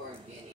organic.